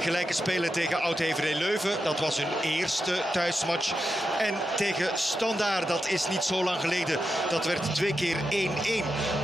Gelijke spelen tegen Oud-Heveree Leuven. Dat was hun eerste thuismatch. En tegen Standaard, dat is niet zo lang geleden. Dat werd twee keer 1-1.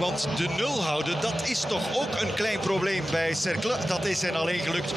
Want de nul houden, dat is toch ook een klein probleem bij Cercle. Dat is hen alleen gelukt.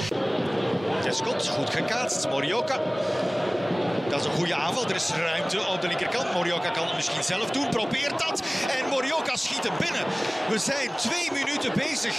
Jescott, goed gekaatst. Morioka. Dat is een goede aanval. Er is ruimte op de linkerkant. Morioka kan het misschien zelf doen. Probeert dat. En Morioka schiet hem binnen. We zijn twee minuten bezig.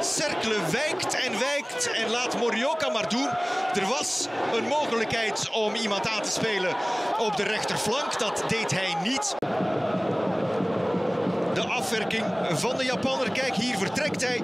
Cercle wijkt en wijkt en laat Morioka maar doen. Er was een mogelijkheid om iemand aan te spelen op de rechterflank. Dat deed hij niet. De afwerking van de Japanner. Kijk, hier vertrekt hij.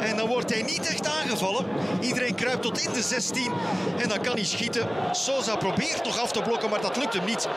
En dan wordt hij niet echt aangevallen. Iedereen kruipt tot in de 16. En dan kan hij schieten. Sosa probeert nog af te blokken, maar dat lukt hem niet.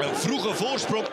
Een vroege voorsprong.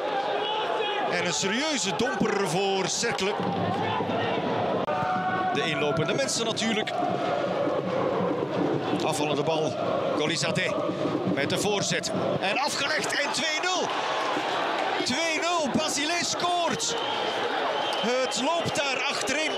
En een serieuze domper voor Cercle. De inlopende mensen natuurlijk. Afvallende bal. Golizade met de voorzet. En afgelegd en 2-0. 2-0. Basile scoort. Het loopt daar achterin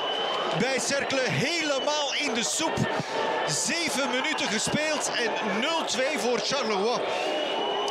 bij Cercle helemaal in de soep. Zeven minuten gespeeld en 0-2 voor Charleroi.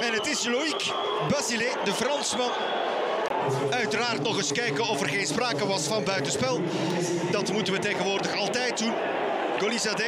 En het is Loïc Basile, de Fransman. Uiteraard nog eens kijken of er geen sprake was van buitenspel. Dat moeten we tegenwoordig altijd doen. Golizade.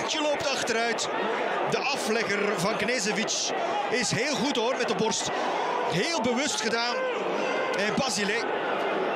Eentje loopt achteruit. De aflegger van Knezevic is heel goed hoor met de borst. Heel bewust gedaan. En Basile.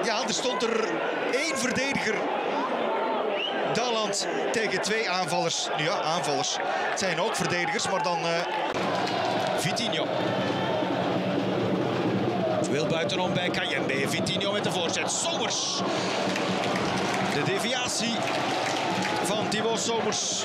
Ja, er stond er één verdediger. Daland tegen twee aanvallers. Ja, aanvallers. Het zijn ook verdedigers, maar dan uh, Vitinho. Wil buitenom bij Cayembe. Vitinho met de voorzet. Somers. De deviatie van Thibaut Somers.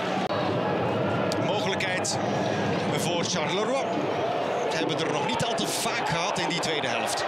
Mogelijkheid voor Charleroi. Hebben er nog niet al te vaak gehad in die tweede helft.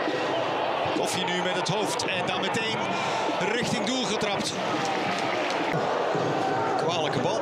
Koffie nu met het hoofd en dan meteen richting doel getrapt. Kwalijke bal.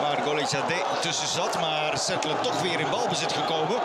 Waar Golizade tussen zat, maar Cercle toch weer in balbezit gekomen.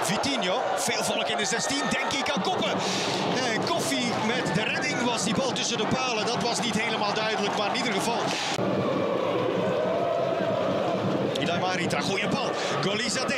Vitinho, veel volk in de 16, denk ik aan koppen. En Koffie met de redding was die bal tussen de palen. Dat was niet helemaal duidelijk, maar in ieder geval. Ilai Marita, goede bal. Golizade.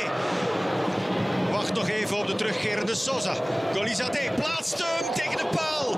Nog even op de terugkerende Sosa. Golizade plaatst hem tegen de paal.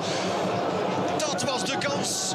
Dat was de kans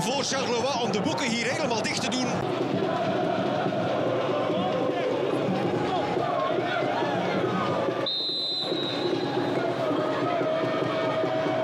voor Charleroi om de boeken hier helemaal dicht te doen.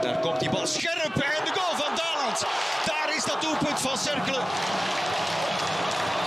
Daar komt die bal scherp en de goal van Daland. Daar is dat doelpunt van Cercle.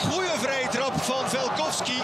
Goeie vrije trap van Velkovski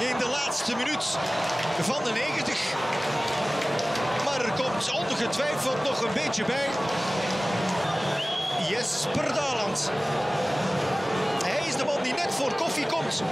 in de laatste minuut van de 90. Maar er komt ongetwijfeld nog een beetje bij. Jesper Daland. Hij is de man die net voor koffie komt.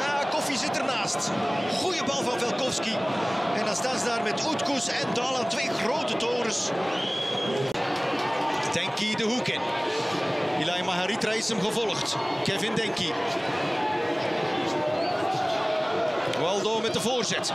Ah, koffie zit ernaast. Goeie bal van Velkovski. En dan staan ze daar met Oetkoes en Daland. Twee grote torens. Denki de hoek in. Ilai Maharitra is hem gevolgd. Kevin Denki. Waldo met de voorzet.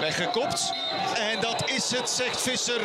Weggekopt. En dat is het, zegt Visser.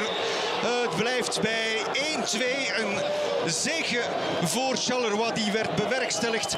Het blijft bij 1-2. Een zege voor Charleroi die werd bewerkstelligd.